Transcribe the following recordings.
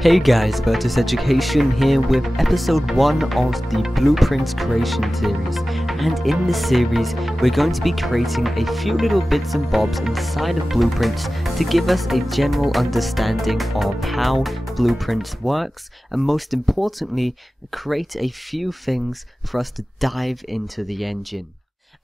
Hey guys, Virtus Education here with episode 1 of the Blueprints creation series. And in this series, we're going to be creating a few little bits and bobs inside of Blueprints to give us a general understanding of how Blueprints works, and most importantly, create a few things for us to dive into the engine.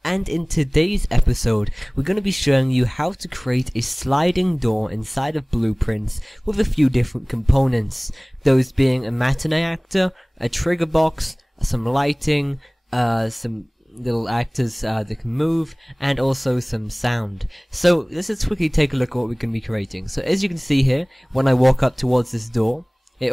And in today's episode, we're going to be showing you how to create a sliding door inside of Blueprints with a few different components. Those being a matinee actor, a trigger box, some lighting, uh, some little actors uh, that can move, and also some sound. So let's just quickly take a look at what we're going to be creating. So as you can see here, when I walk up towards this door, it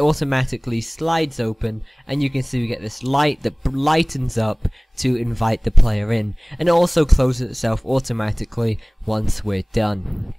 automatically slides open and you can see we get this light that lightens up to invite the player in and it also closes itself automatically once we're done.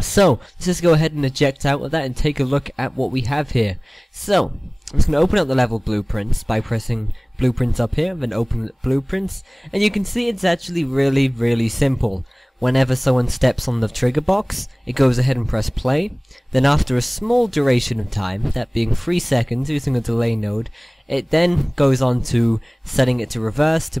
So, let's just go ahead and eject out of that and take a look at what we have here. So, I'm just going to open up the level blueprints by pressing blueprints up here, then open blueprints, and you can see it's actually really, really simple. Whenever someone steps on the trigger box, it goes ahead and press play. Then after a small duration of time, that being 3 seconds using a delay node, it then goes on to setting it to reverse to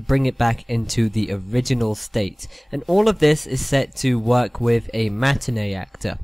bring it back into the original state. And all of this is set to work with a matinee actor.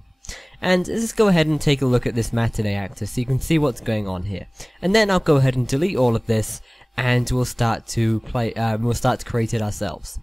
And let's go ahead and take a look at this matinee actor so you can see what's going on here. And then I'll go ahead and delete all of this and we'll start to play, uh, we'll start to create it ourselves.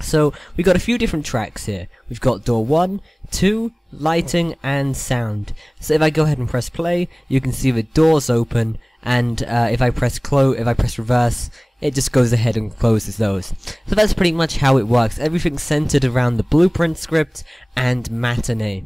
So we've got a few different tracks here. We've got door 1, 2, lighting, and sound. So if I go ahead and press play, you can see the doors open, and uh, if I press close, if I press reverse, it just goes ahead and closes those. So that's pretty much how it works. Everything's centered around the blueprint script and matinee.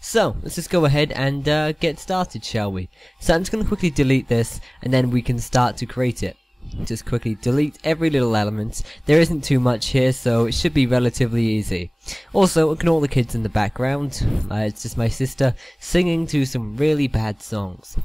So, let's just go ahead and uh, get started, shall we? So I'm just going to quickly delete this, and then we can start to create it just quickly delete every little element. There isn't too much here, so it should be relatively easy. Also, ignore the kids in the background. Uh, it's just my sister singing to some really bad songs.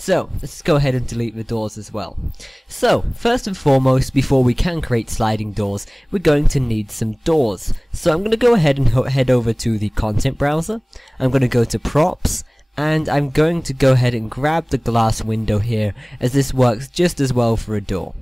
So, let's go ahead and delete the doors as well. So, first and foremost, before we can create sliding doors, we're going to need some doors. So I'm going to go ahead and head over to the content browser. I'm going to go to props, and I'm going to go ahead and grab the glass window here as this works just as well for a door.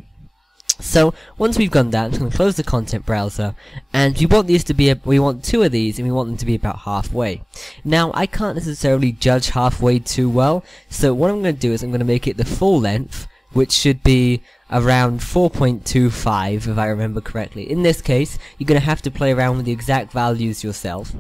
So once we've done that, I'm going to close the content browser, and we want these to be a, we want two of these, and we want them to be about halfway. Now I can't necessarily judge halfway too well, so what I'm going to do is I'm going to make it the full length, which should be around 4.25 if I remember correctly. In this case, you're going to have to play around with the exact values yourself.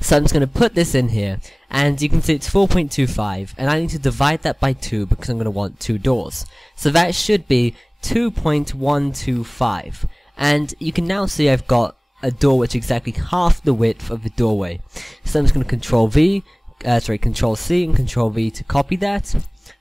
So I'm just going to put this in here, and you can see it's 4.25, and I need to divide that by 2 because I'm going to want two doors. So that should be 2.125, and you can now see I've got a door which is exactly half the width of the doorway. So I'm just going to Control V, uh, sorry, Control C and Control V to copy that.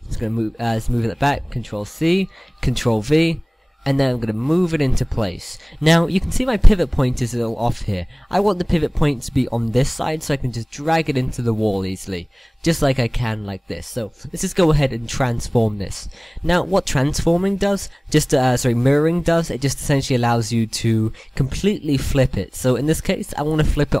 Just going to move, uh, just move it back, Control C, Control V, and then I'm going to move it into place. Now, you can see my pivot point is a little off here. I want the pivot point to be on this side so I can just drag it into the wall easily. Just like I can like this. So, let's just go ahead and transform this. Now, what transforming does, just, uh, sorry, mirroring does, it just essentially allows you to completely flip it. So, in this case, I want to flip it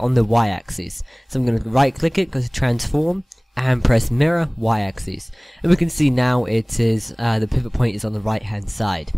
on the y-axis. So I'm going to right click it, go to transform, and press mirror y-axis. And we can see now it is, uh, the pivot point is on the right hand side.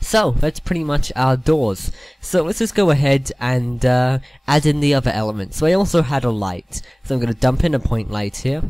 So, that's pretty much our doors. So let's just go ahead and uh, add in the other elements. So I also had a light. So I'm going to dump in a point light here.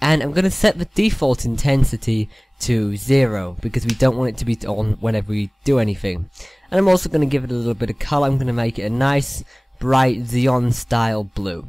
And I'm going to set the default intensity to 0, because we don't want it to be on whenever we do anything. And I'm also going to give it a little bit of color. I'm going to make it a nice, bright Xeon style blue.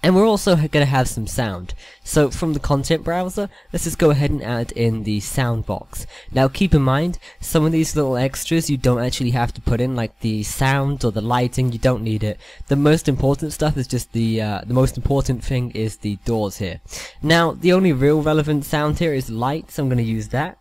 And we're also going to have some sound. So from the content browser, let's just go ahead and add in the sound box. Now keep in mind, some of these little extras you don't actually have to put in, like the sound or the lighting, you don't need it. The most important stuff is just the, uh, the most important thing is the doors here. Now, the only real relevant sound here is light, so I'm going to use that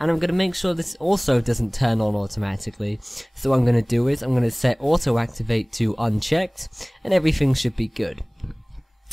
and I'm going to make sure this also doesn't turn on automatically. So what I'm going to do is I'm going to set auto activate to unchecked and everything should be good.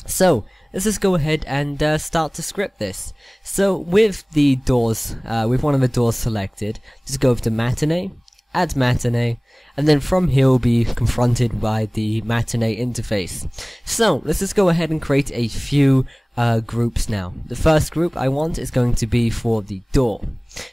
So, let's just go ahead and uh, start to script this. So, with the doors, uh, with one of the doors selected, just go over to Matinee, add matinee, and then from here we'll be confronted by the matinee interface. So, let's just go ahead and create a few uh, groups now. The first group I want is going to be for the door.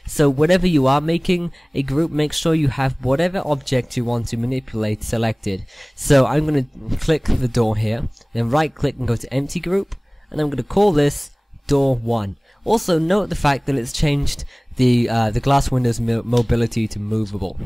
So whatever you are making a group, make sure you have whatever object you want to manipulate selected. So I'm going to click the door here, then right click and go to empty group, and I'm going to call this door 1. Also note the fact that it's changed the uh, the glass window's mo mobility to movable.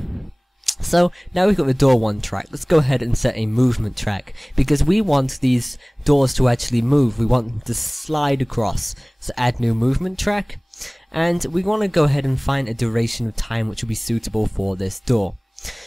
So now we've got the door one track. Let's go ahead and set a movement track because we want these doors to actually move. We want them to slide across. So add new movement track. And we want to go ahead and find a duration of time which will be suitable for this door.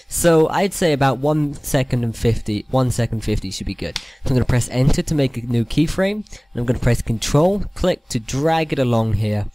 So I'd say about 1 second and 50, 1 second 50 should be good. So I'm going to press enter to make a new keyframe, and I'm going to press control, click to drag it along here,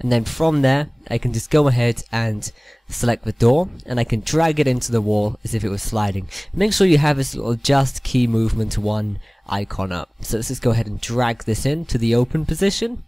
and then from there, I can just go ahead and select the door, and I can drag it into the wall as if it was sliding. Make sure you have this little just key movement 1 icon up. So let's just go ahead and drag this in to the open position.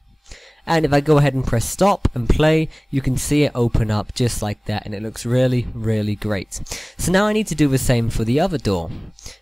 And if I go ahead and press stop and play, you can see it open up just like that and it looks really, really great. So now I need to do the same for the other door.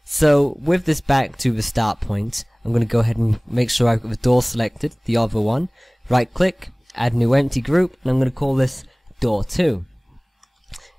So with this back to the start point, I'm going to go ahead and make sure I've got the door selected, the other one. Right click, add new empty group, and I'm going to call this door 2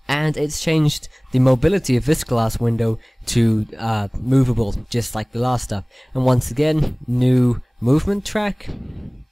and it's changed the mobility of this glass window to uh, movable, just like the last stuff. And once again, new movement track, I'm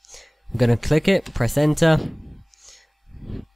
gonna click it, press enter,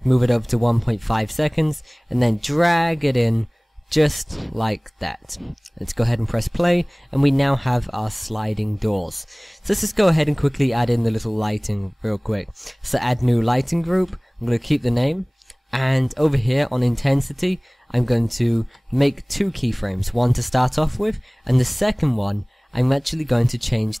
move it over to 1.5 seconds, and then drag it in just like that. Let's go ahead and press play, and we now have our sliding doors. So let's just go ahead and quickly add in the little lighting real quick. So add new lighting group, I'm going to keep the name, and over here on intensity, I'm going to make two keyframes, one to start off with, and the second one I'm actually going to change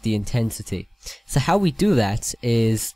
the intensity. So how we do that is,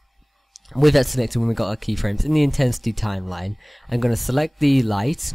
with that selected when we got our keyframes, in the intensity timeline, I'm going to select the light,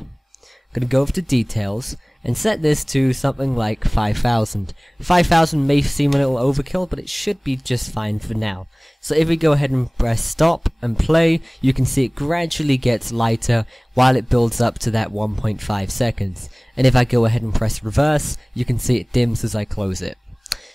going to go over to details, and set this to something like 5000. 5000 may seem a little overkill, but it should be just fine for now. So if we go ahead and press stop and play, you can see it gradually gets lighter while it builds up to that 1.5 seconds. And if I go ahead and press reverse, you can see it dims as I close it.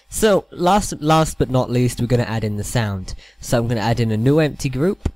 So, last, last but not least, we're going to add in the sound. So I'm going to add in a new empty group.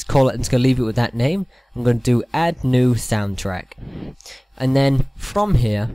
Let's call it, I'm just going to leave it with that name. I'm going to do add new soundtrack. And then, from here,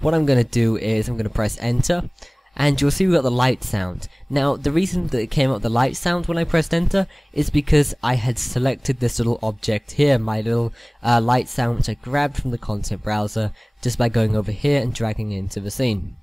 what I'm going to do is I'm going to press enter. And you'll see we got the light sound. Now, the reason that it came up the light sound when I pressed enter is because I had selected this little object here, my little uh, light sound which I grabbed from the content browser just by going over here and dragging it into the scene.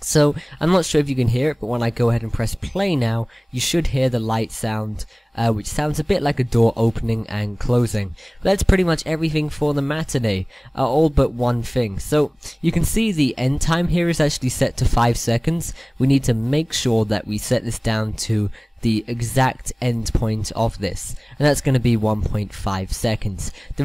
So, I'm not sure if you can hear it, but when I go ahead and press play now, you should hear the light sound, uh, which sounds a bit like a door opening and closing. That's pretty much everything for the matinee, uh, all but one thing. So, you can see the end time here is actually set to 5 seconds. We need to make sure that we set this down to the exact end point of this, and that's going to be 1.5 seconds. The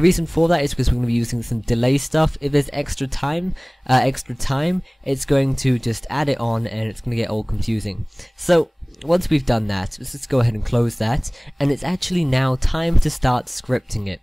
reason for that is because we're going to be using some delay stuff. If there's extra time, uh, extra time, it's going to just add it on, and it's going to get all confusing. So once we've done that, let's just go ahead and close that, and it's actually now time to start scripting it.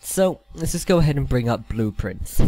So, let's just go ahead and bring up blueprints.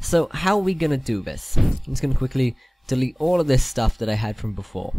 So, how are we gonna do this? I'm just gonna quickly delete all of this stuff that I had from before.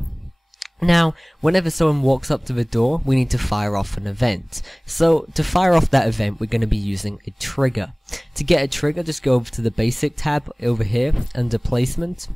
Now, whenever someone walks up to the door, we need to fire off an event. So, to fire off that event, we're going to be using a trigger. To get a trigger, just go over to the basic tab over here, under placement,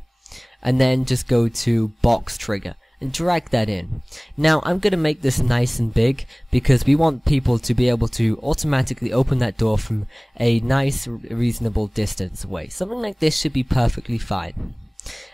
and then just go to box trigger and drag that in. Now I'm going to make this nice and big because we want people to be able to automatically open that door from a nice reasonable distance away. Something like this should be perfectly fine.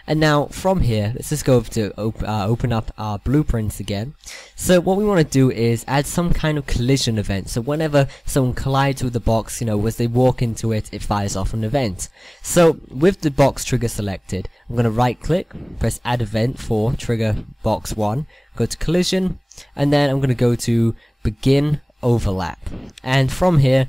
And now from here, let's just go over to op uh, open up our blueprints again. So what we want to do is add some kind of collision event. So whenever someone collides with the box, you know, as they walk into it, it fires off an event. So with the box trigger selected, I'm going to right click, press add event for trigger box 1, go to collision, and then I'm going to go to begin overlap. And from here,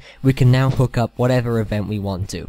we can now hook up whatever event we want to.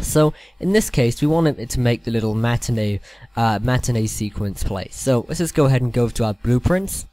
So in this case, we wanted it to make the little matinee uh, matinee sequence play. So let's just go ahead and go to our blueprints,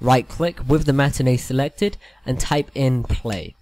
right click with the matinee selected, and type in play.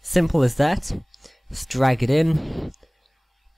Simple as that. Let's drag it in,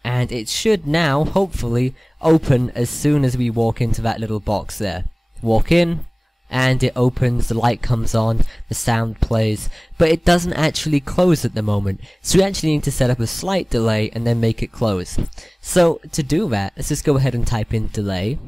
and it should now, hopefully, open as soon as we walk into that little box there. Walk in, and it opens, the light comes on, the sound plays, but it doesn't actually close at the moment. So we actually need to set up a slight delay and then make it close. So to do that, let's just go ahead and type in delay,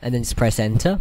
and then just press enter,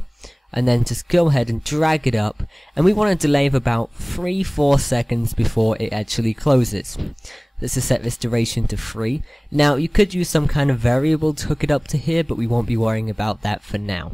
and then just go ahead and drag it up, and we want a delay of about 3-4 seconds before it actually closes. Let's just set this duration to 3. Now, you could use some kind of variable to hook it up to here, but we won't be worrying about that for now.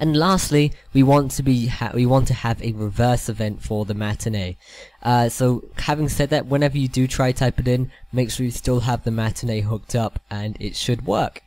And lastly, we want to be we want to have a reverse event for the matinee. Uh, so having said that, whenever you do try type it in, make sure you still have the matinee hooked up, and it should work.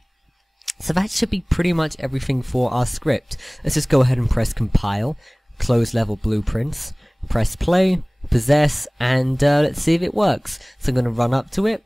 So that should be pretty much everything for our script. Let's just go ahead and press compile, close level blueprints, press play, possess, and uh, let's see if it works. So I'm going to run up to it,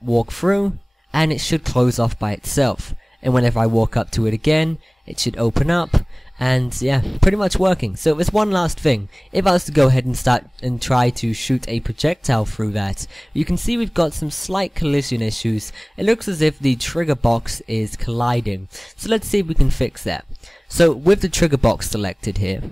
walk through, and it should close off by itself. And whenever I walk up to it again, it should open up, and yeah, pretty much working. So there's one last thing. If I was to go ahead and start and try to shoot a projectile through that, you can see we've got some slight collision issues. It looks as if the trigger box is colliding. So let's see if we can fix that. So with the trigger box selected here,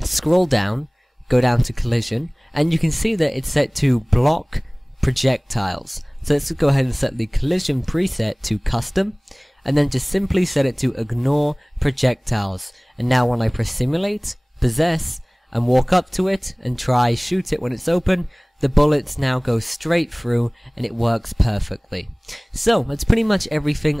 scroll down, go down to collision, and you can see that it's set to block projectiles. So let's go ahead and set the collision preset to custom, and then just simply set it to ignore projectiles. And now when I press simulate, possess, and walk up to it and try shoot it when it's open, the bullets now go straight through and it works perfectly. So that's pretty much everything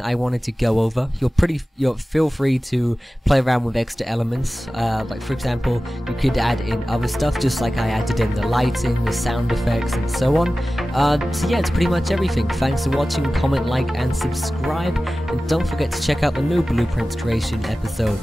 I wanted to go over. You're pretty, you're feel free to play around with extra elements. Uh, like for example, you could add in other stuff, just like I added in the lighting, the sound effects, and so on. Uh, so yeah, it's pretty much everything. Thanks for watching. Comment, like, and subscribe, and don't forget to check out the new Blueprints Creation episode.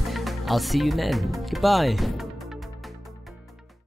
I'll see you then. Goodbye.